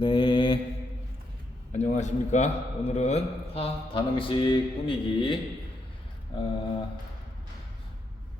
네, 안녕하십니까. 오늘은 화학 반응식 꾸미기. 아,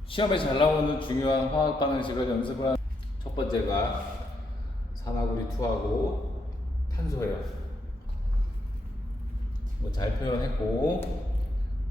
시험에 잘 나오는 중요한 화학 반응식을 연습을 한 첫 번째가 산화구리 2하고 탄소예요. 뭐 잘 표현했고,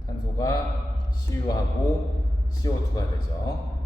탄소가 CU하고 CO2가 되죠.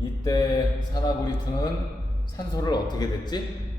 이때 산화구리 2는 산소를 어떻게 됐지?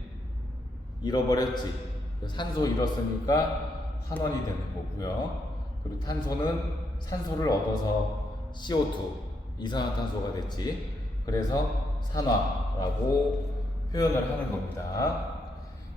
잃어버렸지. 그 산소 잃었으니까 환원이 되는 거고요. 그리고 탄소는 산소를 얻어서 CO2 이산화탄소가 됐지. 그래서 산화라고 표현을 하는 겁니다.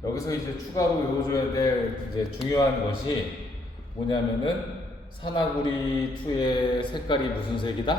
여기서 이제 추가로 외워줘야 될 이제 중요한 것이 뭐냐면은 산화구리 2의 색깔이 무슨 색이다?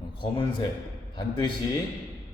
어, 검은색. 반드시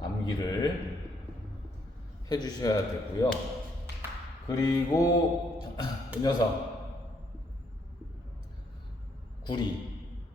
암기를 해주셔야 되고요. 그리고 이 녀석 구리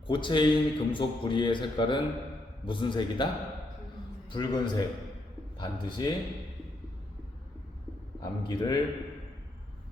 고체인 금속 구리의 색깔은 무슨 색이다? 붉은색 반드시 암기를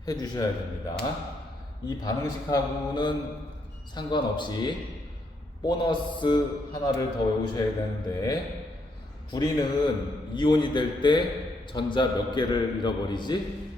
해주셔야 됩니다. 이 반응식하고는 상관없이 보너스 하나를 더 외우셔야 되는데 구리는 이온이 될 때 전자 몇 개를 잃어버리지?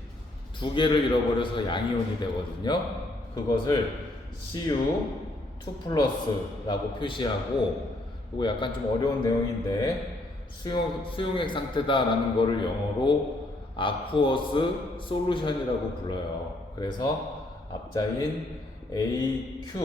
두 개를 잃어버려서 양이온이 되거든요. 그것을 Cu2 플러스라고 표시하고 이거 약간 좀 어려운 내용인데 수용, 수용액 상태다라는 거를 영어로 아쿠어스 솔루션이라고 불러요. 그래서 앞자인 AQ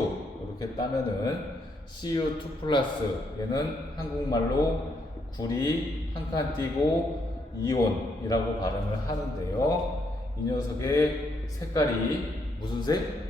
이렇게 따면은 Cu2 플러스 얘는 한국말로 구리 한 칸 띄고 이온이라고 발음을 하는데요. 이 녀석의 색깔이 무슨 색?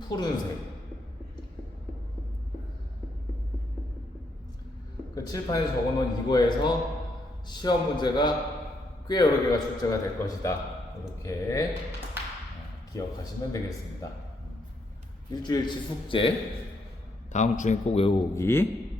푸른색. 그 칠판에 적어놓은 이거에서 시험 문제가 꽤 여러 개가 출제가 될 것이다. 이렇게 기억하시면 되겠습니다. 일주일치 숙제 다음 주에 꼭 외우기.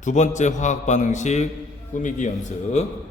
두 번째 화학 반응식 꾸미기 연습.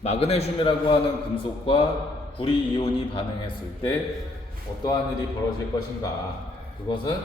마그네슘이라고 하는 금속과 구리 이온이 반응했을 때 어떠한 일이 벌어질 것인가? 그것은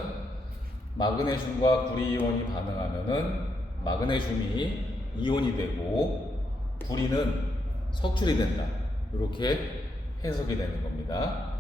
마그네슘과 구리 이온이 반응하면은 마그네슘이 이온이 되고 구리는 석출이 된다. 이렇게 해석이 되는 겁니다.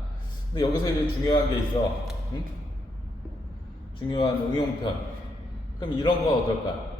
근데 여기서 이제 중요한 게 있어. 응? 중요한 응용편. 그럼 이런 건 어떨까?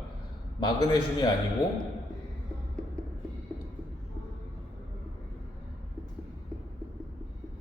마그네슘이 아니고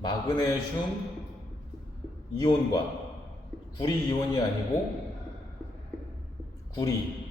마그네슘 이온과 구리 이온이 아니고 구리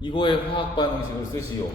이거의 화학 반응식을 쓰시오.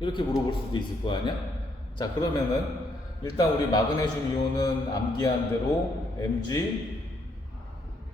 이렇게 물어볼 수도 있을 거 아니야? 자, 그러면은 일단 우리 마그네슘 이온은 암기한 대로 Mg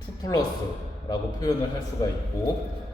2 플러스라고 표현을 할 수가 있고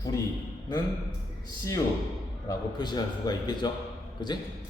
구리는 Cu라고 표시할 수가 있겠죠? 그지?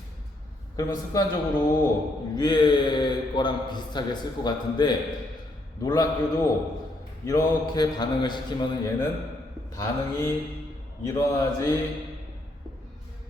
그러면 습관적으로 위에 거랑 비슷하게 쓸 것 같은데 놀랍게도 이렇게 반응을 시키면은 얘는 반응이 일어나지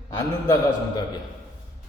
않는다가 정답이야.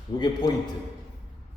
요게 포인트.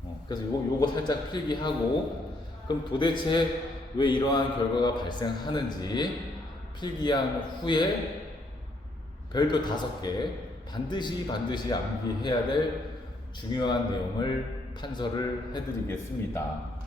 어, 그래서 요거, 요거 살짝 필기하고 그럼 도대체 왜 이러한 결과가 발생하는지 필기한 후에 별표 다섯 개 반드시 반드시 암기해야 될 중요한 내용을 판서를 해드리겠습니다.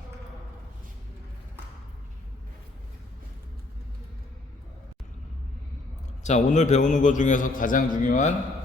자, 오늘 배우는 것 중에서 가장 중요한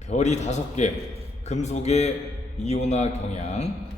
별이 다섯 개, 금속의 이온화 경향.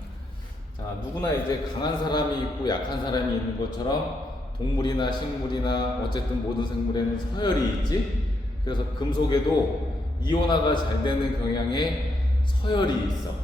자, 누구나 이제 강한 사람이 있고 약한 사람이 있는 것처럼 동물이나 식물이나 어쨌든 모든 생물에는 서열이 있지. 그래서 금속에도 이온화가 잘 되는 경향에 서열이 있어.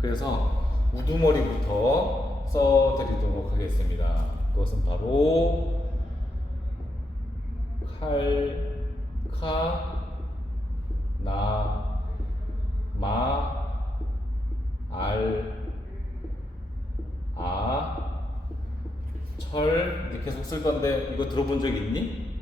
그래서 우두머리부터 써드리도록 하겠습니다. 그것은 바로 칼, 카, 나, 마, 알, 아, 철 이렇게 계속 쓸 건데 이거 들어본 적 있니?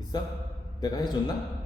있어? 내가 해줬나?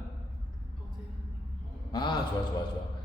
아 좋아 좋아 좋아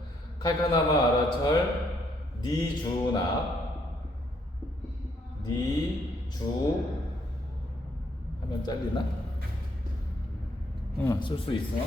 칼카나마 아라철 니주납 니주 하면 잘리나? 응, 쓸 수 있어.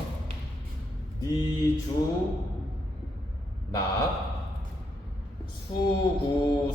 니주납 수구수은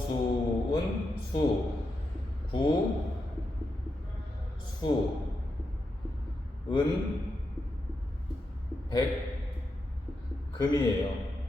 수, 구, 수, 은, 백, 금이에요.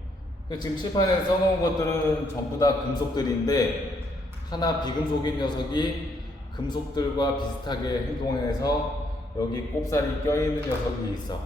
그 지금 칠판에 써놓은 것들은 전부 다 금속들인데 하나 비금속인 녀석이 금속들과 비슷하게 행동해서 여기 꼽살이 껴있는 녀석이 있어.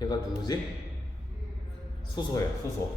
걔가 누구지? 수소예요, 수소.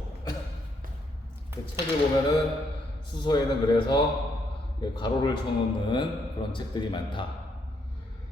그 책을 보면은 수소에는 그래서 가로를 쳐놓는 그런 책들이 많다.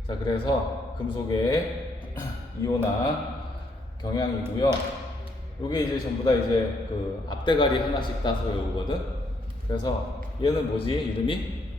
자, 그래서 금속의 이온화 경향이고요. 요게 이제 전부 다 이제 그 앞대가리 하나씩 따서 외우거든. 그래서 얘는 뭐지? 이름이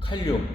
칼륨.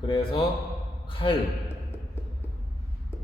그래서 칼,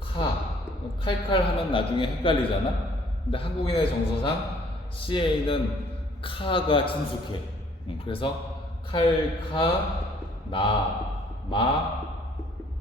카, 칼칼 하면 나중에 헷갈리잖아. 근데 한국인의 정서상 CA는 카가 친숙해. 음, 그래서 칼, 카, 나, 마,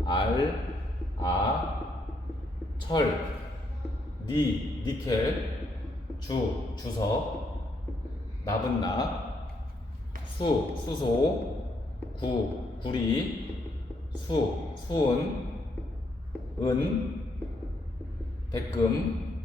알, 아, 철, 니, 니켈, 주, 주석, 납은 납, 수, 수소, 구, 구리, 수, 수은, 은, 백금,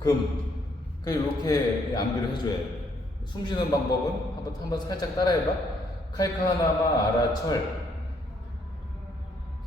금. 그 이렇게 암기를 해줘야 돼. 숨 쉬는 방법은 한번 한번 살짝 따라해봐. 칼카나마 아라철.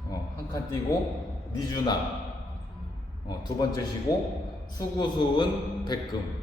어, 한 칸 띄고 니주남. 어, 두 번째 쉬고 수구수은 백금.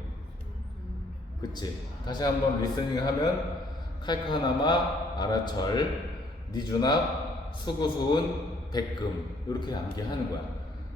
그치? 다시 한번 리스닝 하면 칼카나마 아라철 니주납 수구수은 백금 이렇게 암기하는 거야.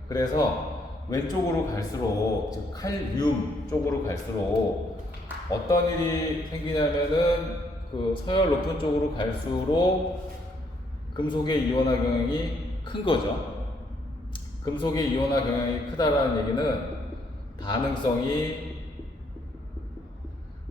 그래서 왼쪽으로 갈수록 즉 칼륨 쪽으로 갈수록 어떤 일이 생기냐면은 그 서열 높은 쪽으로 갈수록 금속의 이온화 경향이 큰 거죠. 금속의 이온화 경향이 크다라는 얘기는 반응성이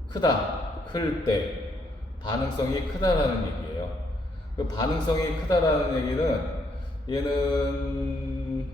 크다, 클 때 반응성이 크다라는 얘기예요. 그 반응성이 크다라는 얘기는 얘는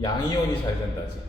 양이온이 잘 된다지.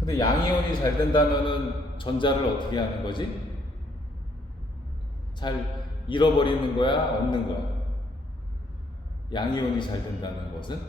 근데 양이온이 잘 된다면은 전자를 어떻게 하는 거지? 잘 잃어버리는 거야, 얻는 거야? 양이온이 잘 된다는 것은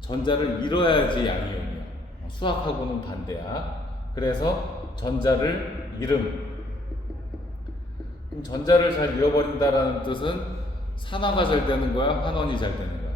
전자를 잃어야지 양이온이야. 수학하고는 반대야. 그래서 전자를 잃음. 그럼 전자를 잘 잃어버린다라는 뜻은 산화가 잘 되는 거야, 환원이 잘 되는 거야.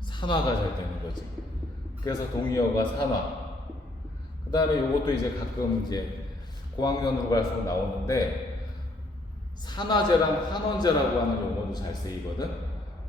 산화가 잘 되는 거지. 그래서 동의어가 산화. 그 다음에 이것도 이제 가끔 이제 고학년으로 갈수록 나오는데 산화제랑 환원제라고 하는 용어도 잘 쓰이거든.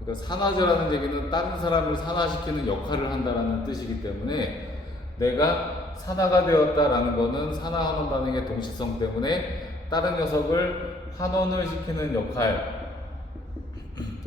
그러니까 산화제라는 얘기는 다른 사람을 산화시키는 역할을 한다라는 뜻이기 때문에 내가 산화가 되었다라는 거는 산화환원 반응의 동시성 때문에 다른 녀석을 환원을 시키는 역할.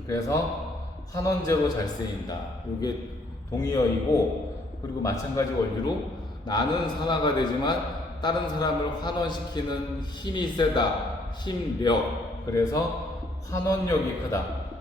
그래서 환원제로 잘 쓰인다. 이게 동의어이고 그리고 마찬가지 원리로 나는 산화가 되지만 다른 사람을 환원시키는 힘이 세다. 힘력. 그래서 환원력이 크다.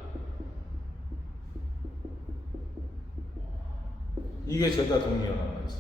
이게 죄다 동의어란 말이지.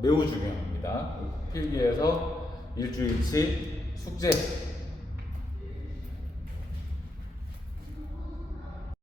매우 중요합니다. 필기에서 일주일치 숙제